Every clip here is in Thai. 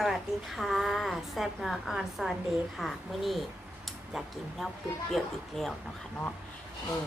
สวัสดีค่ะ แซบเนาะออนซอนเดย์ค่ะเมื่อนี้อยากกินแนวเปรี้ยวอีกแล้วเนาะค่ะเนาะเออ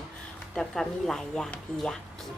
แต่ก็มีหลายอย่างที่อยากกิน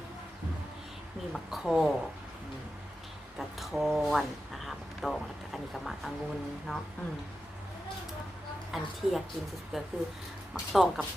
มีมะคออืมกระทอนนะคะมะตองแล้วก็อันนี้ก็มะองุ่นเนาะอืมอันที่อยากกินสุดๆก็คือมะตองกับ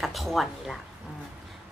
กระทอนนี่แหละอืม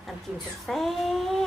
น้ำจิ้มแซ่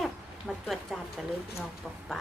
บมาจวดจานกันเลยน้องตกไป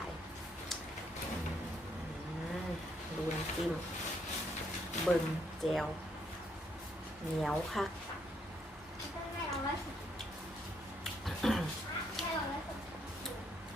อืม ดูน้ำ จิ้ม เบิ่งแจวเหนียวค่ะ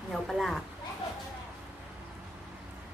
เหนียวปลาร้า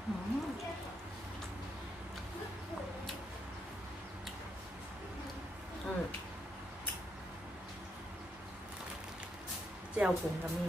อืมแจวผงก็มี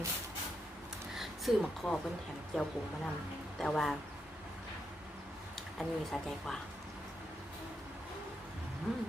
ซื้อมาคอเพิ่นแถมแจวผงมานำแต่ว่า อันนี้สะใจกว่าอืม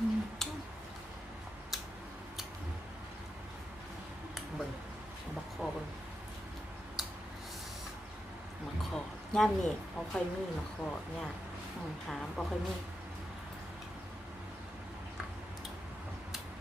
อืมเบิ่งเอาบักคอเบิ่งมาคอย่ามนี่บ่ค่อยมีมาคอเนี่ยอืมหาบ่ค่อยมี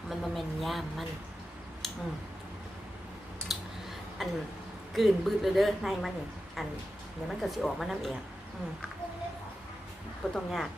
มันบ่แม่นย่ามมัน อืมอัน กืนบืดเลยเด้อในมันนี่อันเดี๋ยวมันก็สิออกมาน้ำเองอืมบ่ต้องยาก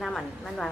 น้ำมันมันว่า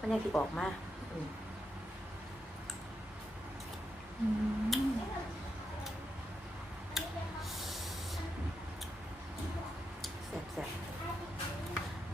มันยังสิออกมาอืมอืมแซ่บแซ่บ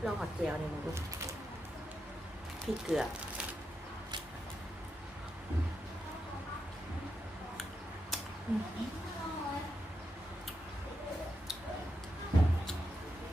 ลองหอดเจียวนี่มึงดูพริกเกลือ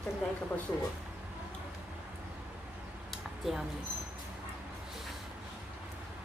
จังได้กับบสูตรเจียวนี่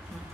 อืม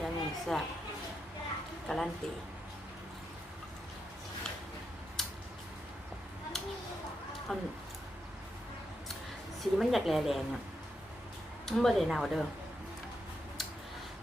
เจียวนี่แซ่บการันตีอันสีมันอยากแหลๆเนี่ยมันบ่ได้หนาวเด้อ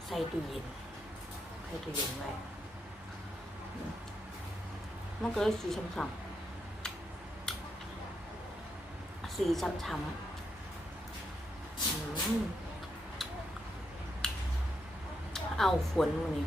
ใส่ตู้เย็นใส่ตู้เย็นไว้มันก็สีช้ำๆสีช้ำๆอืม เอาฝนมือนี้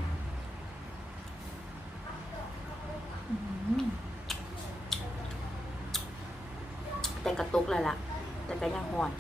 อืมแต่กระตุกเลยล่ะ แต่ก็ยังห่อน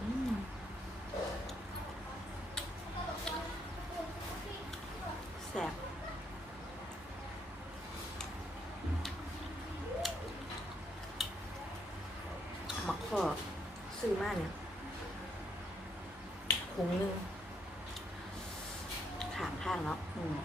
อืมแซ่บมักข้อซื้อมา เนี่ยหุงหนึงขางข้างเนาะอืม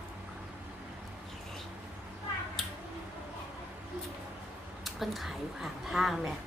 เพิ่นขายอยู่ข้างทางแม่ย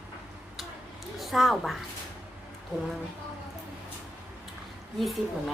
เศร้าบาทถุงหนึงยี่สิบเหมือนไหม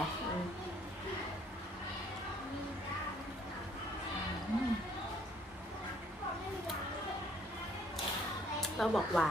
เราบอกว่า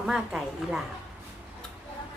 เอามาไก่อีหลา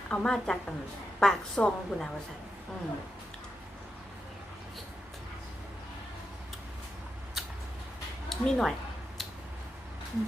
เอามาจากอั่นปากซองคุณนาวสันอืมมีหน่อยอืม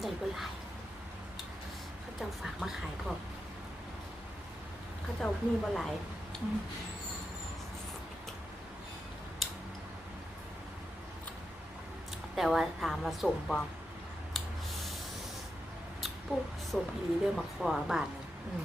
ได้บ่หลายเขาเจ้าฝากมาขายพอกเขาเจ้ามีบ่หลายอืม แต่ว่าถามมาส่งบอปุ๊บส่งอีเด้อมาขอบาทอืม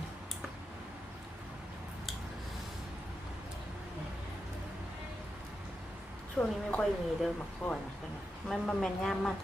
ช่วงนี้ไม่ค่อยมีเด้อมาขอนะกันนะมันมันแมนย่ามมาก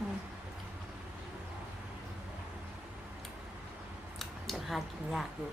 อืมเดี๋ยวหากินยากอยู่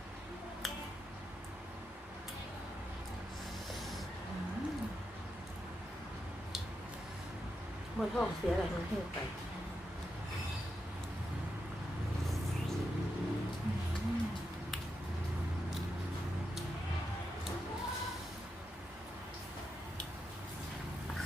หมดท้องเสียอะไรมันเที่ยไป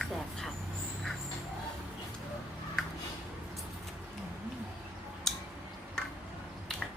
แสบค่ะ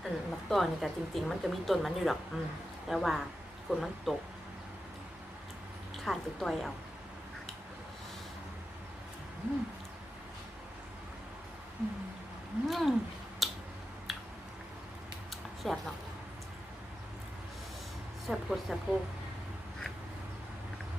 อันมักตอนนี่ก็จริง ๆ มันก็มีต้นมันอยู่หรอก อืมแต่ว่าคนมันตกขาดไปต่อยเอา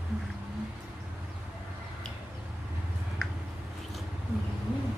มอืม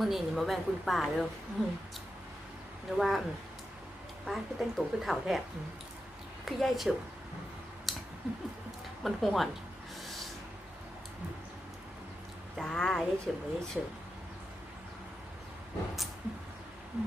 มื่อนี้นี่มาแบ่งคุณป่าเลยเรียกว่าป้าคือแต่งตัวคือเถ่าแทบคือย่ายเฉิมมันห่วนจ้าย่ายเฉิมเลยย่ายเฉิมอื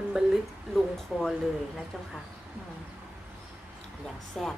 มมันบรรลึกลุงคอเลยนะเจ้าค่ะอืมอย่างแซ่บ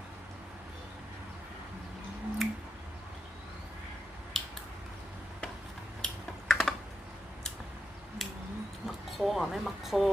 มักคอไม่มักคอ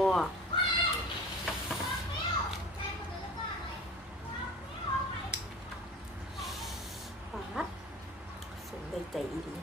ปัดสมได้ใจอีดี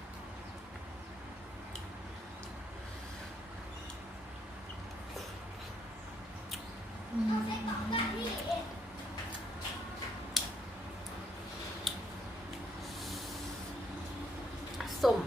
ส้ม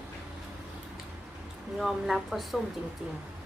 ย อมรับว่าส้มจริง ๆ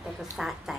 แต่ก็สะใจ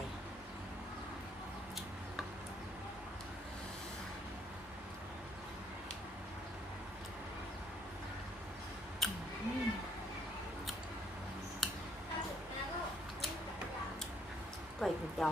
ก็อีกนิดเดียว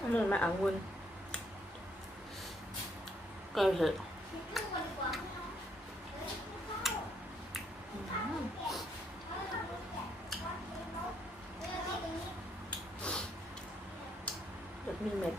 อั นนี้มาอ่างุนก็เถอะแบบมีเม็ด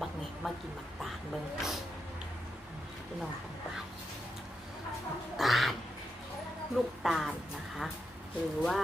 บักนี่ มากินบักตาลเบิ้งพี่น้องบักตาลบักตาล ลูกตาลนะคะ หรือว่า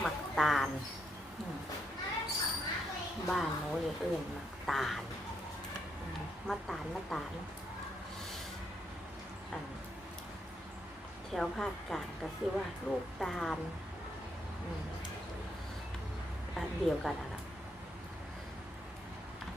หมักตาล บ้านโน้นเอื่นหมักตาลมาตาลมาตาลแถวภาคกลางก็สิว่าลูกตาลอันเดียวกันอะล่ะ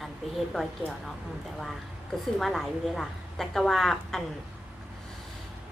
อันไปเฮ็ดรอยแก้วเนาะอืมแต่ว่าก็ซื้อมาหลายอยู่เด้ล่ะ แต่ก็ว่าอัน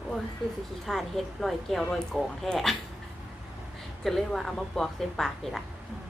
โอ้ยคือสิขี้ข้านเฮ็ดรอยแก้วรอยกองแท้ก็เลยว่าเอามาปอกใส่ปากนี่ล่ะอืม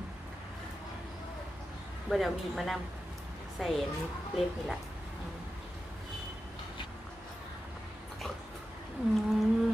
บ่ได้เอามีดมานำใส่เล็บนี่ล่ะอืมอื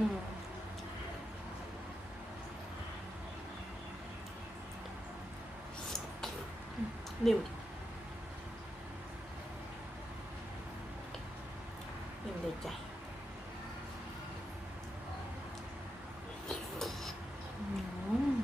มนิ่ม ยิ่งได้ใจอืม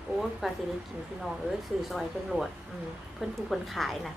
โอ้กว่าสิได้กินพี่น้องเอ้ยซื้อซอยเพิ่นโหลดอืมเพิ่นผู้คนขายนะ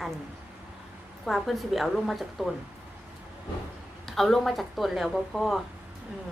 อัน กว่าเพิ่นสิไปเอาลงมาจากต้น เอาลงมาจากต้นแล้วบ่พ่ออืม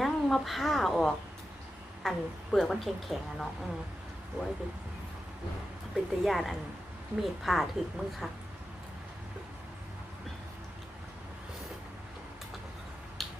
ยังมาผ้าออก อันเปลือกมันแข็งๆอะเนาะอืมโอ้ยเป็นเป็นตะยานอันมีดผ่าถึกมือค่ะ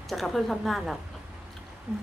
จะกับเพื่อนทำงานแล้ว อืม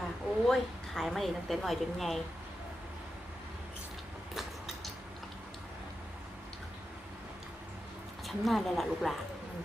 ว่า โอ้ย ขายมาอีกตั้งแต่หน่อยจนไงช้ำหน้าเลยล่ะลูกหลานอืม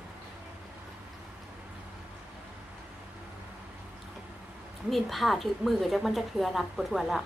มีดผ่าถึกมือก็จะมันจะเคลือนับปวดหัวแล้ว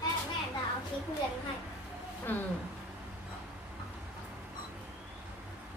แม่แม่จะเอาพริกเรียนให้อืม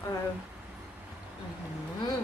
เอออื้อหือ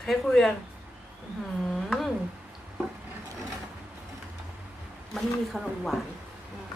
เค้กทุเรียนอื้อหือมันมี ขนมหวานอืม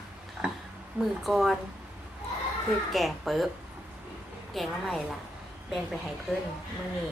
มือก่อนคือแกงเปิ๊บแกงมาใหม่ล่ะ แบ่งไปให้เพิ่นมื่อนี้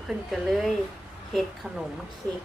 เพิ่นก็เลยเฮ็ดขนมเค้ก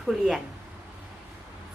ทุเรียน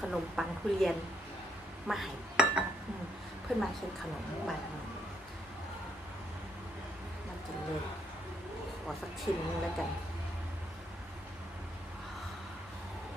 ขนมปังทุเรียนมาให้อืมเพิ่นมาเค้กขนมบานนี้มากินเลยขอสักชิ้นนึงแล้วกัน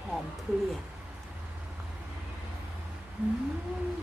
หอมทุเรียน อืม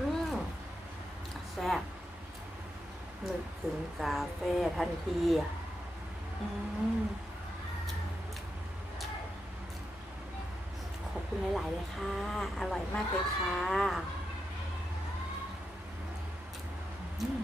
อืมแซ่บนึกถึงกาแฟทันทีอืมขอบคุณหลาย ๆ เลยค่ะ อร่อยมากเลยค่ะอืม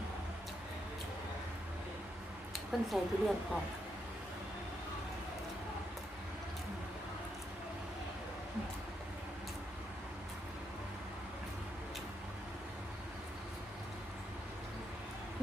เพิ่นใส่ทุเรียนออก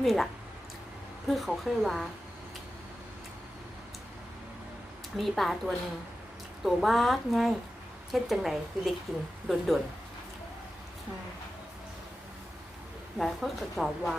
นี่แหละ ค่อเขาเคยว่า มีปลาตัวหนึ่งตัวบ้าดไงเช่นจังไหนเด็กกินโดนๆอืมหลายคนก็ตอบว่า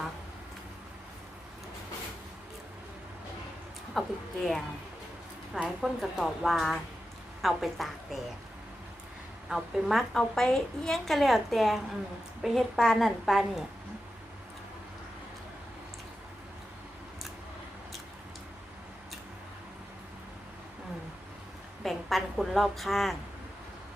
เอาไปแกง หลายคนก็ตอบว่า เอาไปตากแดดเอาไปมักเอาไปเอี้ยงก็แล้วแต่ไปเฮ็ดปลานั่นปลานี่ อืมแบ่ง ปันคนรอบข้าง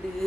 หรือ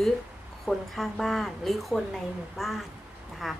คนข้างบ้านหรือคนในหมู่บ้านนะคะ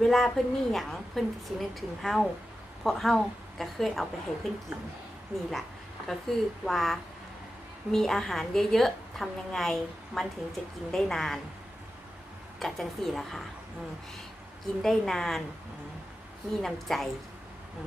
เวลาเพื่อนมีหยังเพื่อนก็สินึกถึงเฮาเพราะเฮาก็เคยเอาไปให้เพื่อนกินนี่แหละก็คือว่ามีอาหารเยอะๆทำยังไงมันถึงจะกินได้นานกัดจังสี่ละค่ะกินได้นานมีน้ำใจ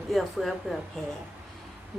เอื้อเฟื้อเผื่อแผ่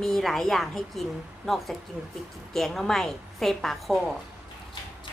มีหลายอย่างให้กิน นอกจากกินไปกินแกงหน้อไม่เซปาคอ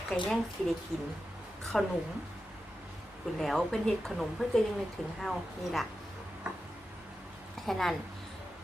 ไก่ย่างสิได้กิน ขนมคุณแล้วเพื่อนเฮ็ดขนมเพื่อนก็ยังนึกถึงเฮานี่แหละฉะนั้น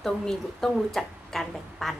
ต้องมีต้องรู้จักการแบ่งปัน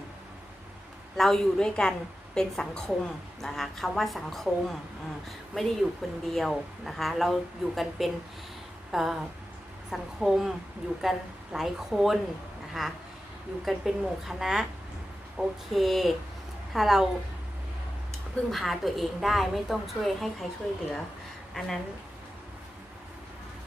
เราอยู่ด้วยกันเป็นสังคมนะคะคำว่าสังคมมไม่ได้อยู่คนเดียวนะคะ เราอยู่กันเป็นสังคมอยู่กันหลายคนนะคะ อยู่กันเป็นหมู่คณะ โอเค ถ้าเราพึ่งพาตัวเองได้ไม่ต้องช่วยให้ใครช่วยเหลือ อันนั้น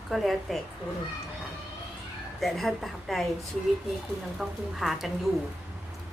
ก็แล้วแต่คุณนะคะแต่ถ้าตราบใดชีวิตนี้คุณยังต้องพึ่งพากันอยู่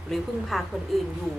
หรือพึ่งพาคนอื่นอยู่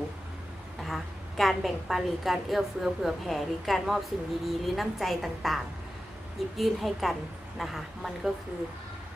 นะคะการแบ่งปันหรือการเอื้อเฟื้อเผื่อแผ่หรือการมอบสิ่งดีๆ หรือน้ำใจต่างๆ หยิบยื่นให้กันนะคะ มันก็คือ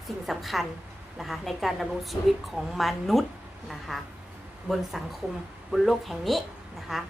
สิ่งสำคัญ นะคะในการดำรงชีวิตของมนุษย์นะคะบนสังคมบนโลกแห่งนี้นะคะ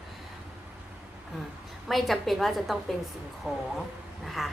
ไม่จำเป็นว่าจะต้องเป็นสิ่งของนะคะ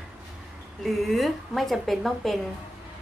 หรือไม่จำเป็นต้องเป็น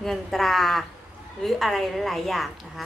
เงินตราหรืออะไรหลาย ๆ อย่างนะคะ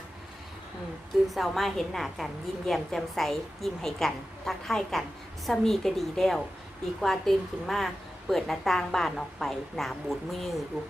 ตื่นเช้ามาเห็นหน้ากัน ยิ้มแย้มแจ่มใสยิ้มให้กัน ทักทายกันสามีก็ดีแล้วดีกว่าตื่นขึ้นมาเปิดหน้าต่างบ้านออกไปหนาบูดมืออยู่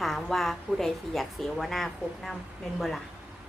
ถามว่าผู้ใดสิอยากเสียวนาคบน้ำเป็นบ่ล่ะ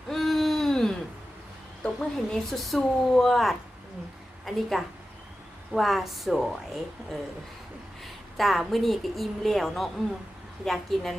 อืมตบมือให้เนสสวดๆอืมอันนี้กะว่าสวย เออจ้ามื้อนี้ก็อิ่มแล้วเนาะอืมอยากกินนั่น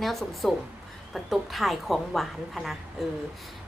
แนวสมๆประตบถ่ายของหวานพะนะเออ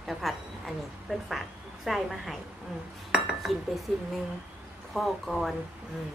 แล้วผัดอันนี้เพื่อนฝากไส้มาให้อืมกินไปสิ้นหนึ่งพ่อก่อนอืม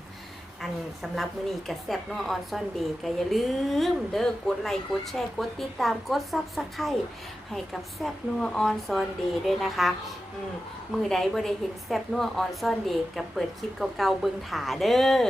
อันสำหรับมือนี้กับแซบนัวออนซ่อนเดย์ก็อย่าลืม เด้อกดไลค์กดแชร์กดติดตามกดซับสไครต์ให้กับแซบนัวออนซ่อนเดย์ด้วยนะคะอืมมือใดบ่ได้เห็นแซบนัวออนซ่อนเดย์กับเปิดคลิปเก่าๆเบิ่งถาเด้อ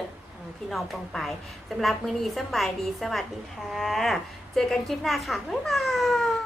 พี่น้องปองไปสำหรับมือนี้สบายดีสวัสดีค่ะ เจอกันคลิปหน้าค่ะบ๊ายบาย